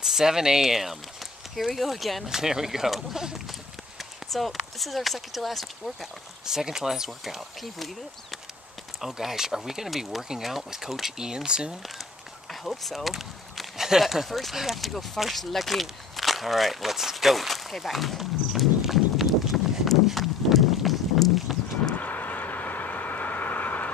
It's 7 a.m. Here we go again. There we go. So this is our second to last workout. Second to last workout. Can you believe it? Oh gosh, are we going to be working out with Coach Ian soon? I hope so. But first we have to go fartlekking. All right, let's go. Okay, bye.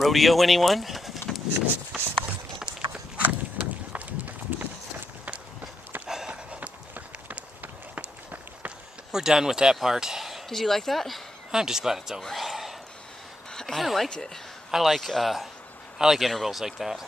Rodeo anyone? We're done with that part. Did you like that? I'm just glad it's over. I kind of liked it. I like uh, I like intervals like that.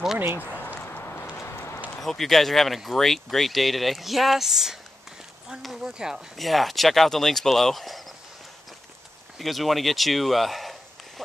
Morning. I hope you guys are having a great, great day today. Yes. One more workout. Yeah, check out the links below because we want to get you uh,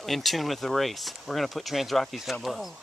in tune with the race. We're going to put TransRockies down below. Oh,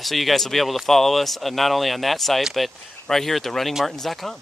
so you guys will be able to follow us uh, not only on that site, but right here at the runningmartins.com.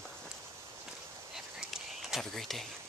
have a great day. Have a great day.